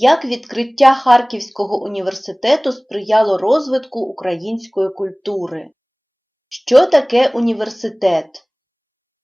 Як відкриття Харківського університету сприяло розвитку української культури? Що таке університет?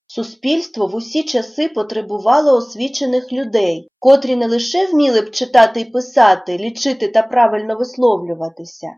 Суспільство в усі часи потребувало освічених людей, котрі не лише вміли б читати і писати, лічити та правильно висловлюватися,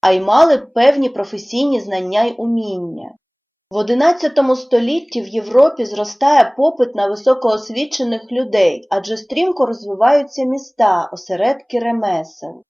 а й мали б певні професійні знання й уміння. В XI столітті в Європі зростає попит на високоосвічених людей, адже стрімко розвиваються міста, осередки ремесел.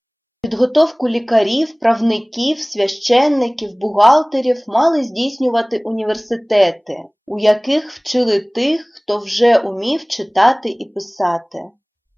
Підготовку лікарів, правників, священників, бухгалтерів мали здійснювати університети, у яких вчили тих, хто вже умів читати і писати.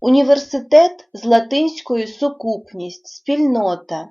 Університет з латинської сукупність, спільнота,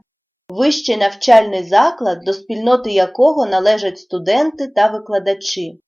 вищий навчальний заклад, до спільноти якого належать студенти та викладачі.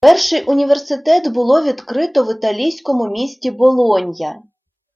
Перший університет було відкрито в італійському місті Болонья.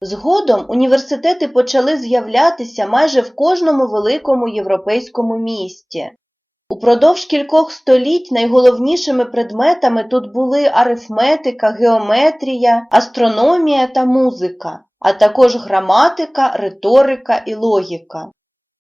Згодом університети почали з'являтися майже в кожному великому європейському місті. Упродовж кількох століть найголовнішими предметами тут були арифметика, геометрія, астрономія та музика, а також граматика, риторика і логіка.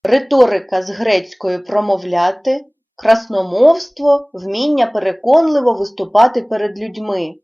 Риторика з грецької промовляти, красномовство, вміння переконливо виступати перед людьми,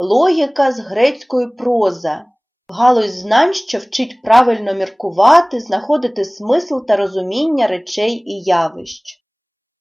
логіка з грецької проза, галузь знань, що вчить правильно міркувати, знаходити смисл та розуміння речей і явищ.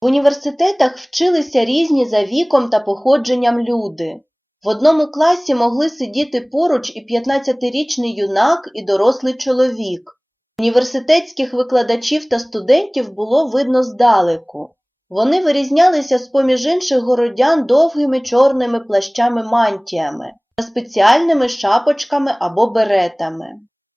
В університетах вчилися різні за віком та походженням люди. В одному класі могли сидіти поруч і 15-річний юнак, і дорослий чоловік. Університетських викладачів та студентів було видно здалеку. Вони вирізнялися з-поміж інших городян довгими чорними плащами-мантіями та спеціальними шапочками або беретами.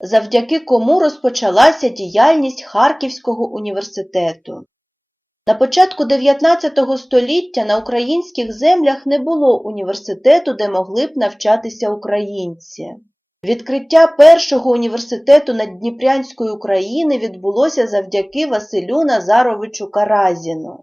Завдяки кому розпочалася діяльність Харківського університету. На початку 19 століття на українських землях не було університету, де могли б навчатися українці. Відкриття першого університету Наддніпрянської України відбулося завдяки Василю Назаровичу Каразіну.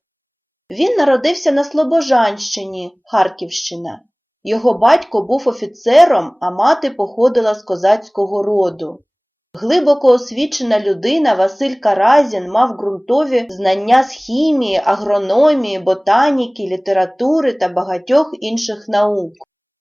Він народився на Слобожанщині, Харківщина. Його батько був офіцером, а мати походила з козацького роду. Глибоко освічена людина Василь Каразін мав ґрунтові знання з хімії, агрономії, ботаніки, літератури та багатьох інших наук.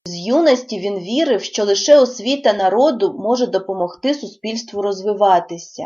З юності він вірив, що лише освіта народу може допомогти суспільству розвиватися.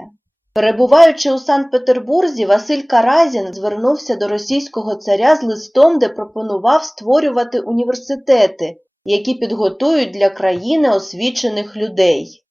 Перебуваючи у Санкт-Петербурзі, Василь Каразін звернувся до російського царя з листом, де пропонував створювати університети, які підготують для країни освічених людей.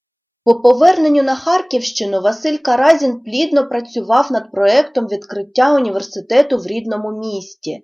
По поверненню на Харківщину Василь Каразін плідно працював над проектом відкриття університету в рідному місті.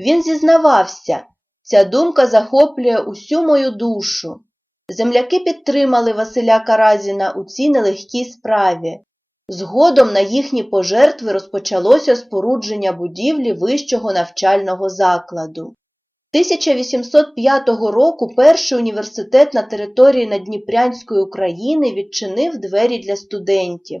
Він зізнавався, ця думка захоплює усю мою душу. Земляки підтримали Василя Каразіна у цій нелегкій справі. Згодом на їхні пожертви розпочалося спорудження будівлі вищого навчального закладу. 1805 року перший університет на території Надніпрянської України відчинив двері для студентів.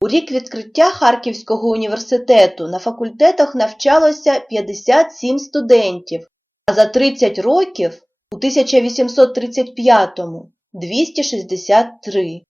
У рік відкриття Харківського університету на факультетах навчалося 57 студентів, а за 30 років у 1835-му 263.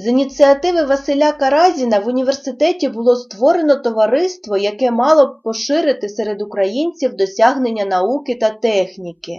З ініціативи Василя Каразіна в університеті було створено товариство, яке мало б поширити серед українців досягнення науки та техніки.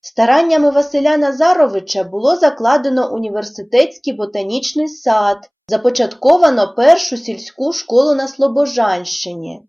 Стараннями Василя Назаровича було закладено університетський ботанічний сад, започатковано першу сільську школу на Слобожанщині.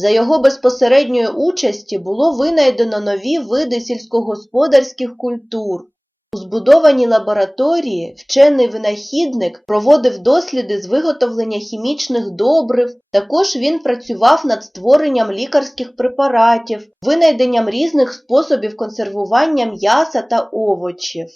За його безпосередньої участі було винайдено нові види сільськогосподарських культур. У збудованій лабораторії вчений винахідник проводив досліди з виготовлення хімічних добрив, також він працював над створенням лікарських препаратів, винайденням різних способів консервування м'яса та овочів.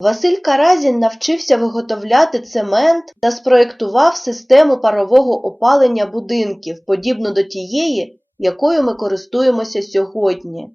Василь Каразін навчився виготовляти цемент та спроєктував систему парового опалення будинків, подібну до тієї, якою ми користуємося сьогодні.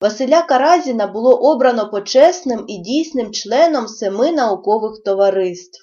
Василя Каразіна було обрано почесним і дійсним членом семи наукових товариств.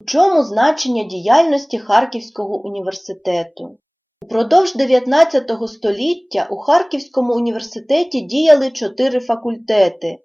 У чому значення діяльності Харківського університету? Упродовж 19 століття у Харківському університеті діяли чотири факультети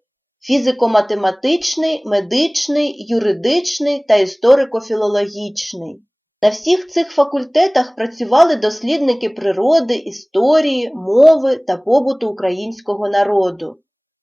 фізико-математичний, медичний, юридичний та історико-філологічний. На всіх цих факультетах працювали дослідники природи, історії, мови та побуту українського народу.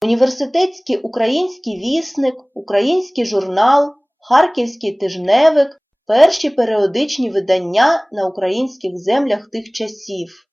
Університетський український вісник, український журнал, Харківський тижневик перші періодичні видання на українських землях тих часів.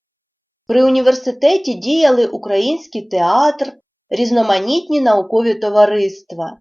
При університеті діяли український театр, різноманітні наукові товариства.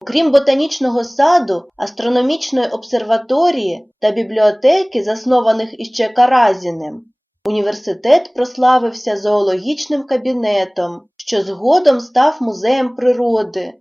Окрім ботанічного саду, астрономічної обсерваторії та бібліотеки, заснованих іще Каразіним, університет прославився зоологічним кабінетом, що згодом став музеєм природи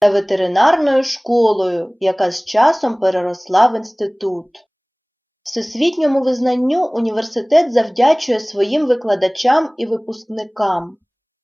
та ветеринарною школою, яка з часом переросла в інститут. Всесвітньому визнанню університет завдячує своїм викладачам і випускникам.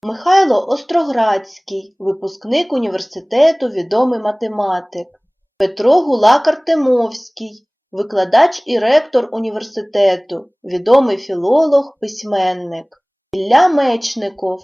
Михайло Остроградський, випускник університету, відомий математик, Петро Гулак-Артемовський, викладач і ректор університету, відомий філолог, письменник, Ілля Мечников,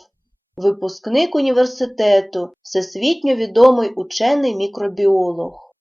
випускник університету, всесвітньо відомий учений мікробіолог.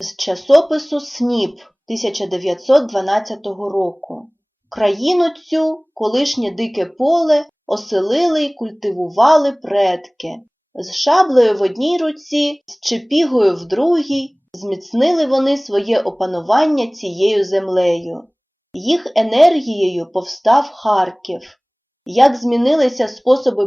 З часопису СНІП 1912 року. Країну цю, колишнє дике поле, оселили й культивували предки. З шаблею в одній руці, з чепігою в другій, зміцнили вони своє опанування цією землею. Їх енергією повстав Харків. Як змінилися способи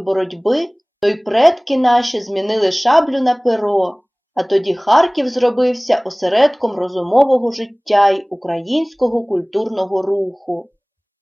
боротьби, то й предки наші змінили шаблю на перо, а тоді Харків зробився осередком розумового життя й українського культурного руху.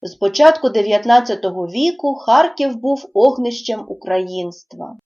З початку 19 віку Харків був огнищем українства.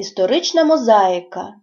Історична мозаїка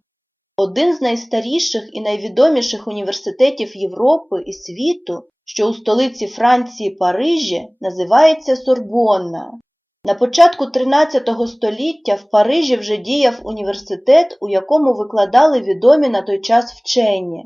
один з найстаріших і найвідоміших університетів Європи і світу, що у столиці Франції Парижі, називається Сорбонна. На початку 13 століття в Парижі вже діяв університет, у якому викладали відомі на той час вчені.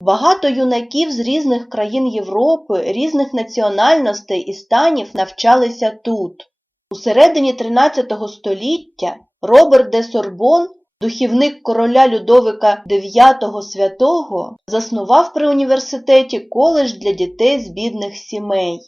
Багато юнаків з різних країн Європи, різних національностей і станів навчалися тут. У середині 13 століття Роберт де Сорбон, духівник короля Людовика IX Святого, заснував при університеті коледж для дітей з бідних сімей.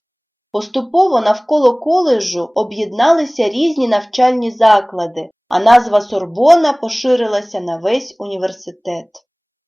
Поступово навколо коледжу об'єдналися різні навчальні заклади, а назва Сорбона поширилася на весь університет.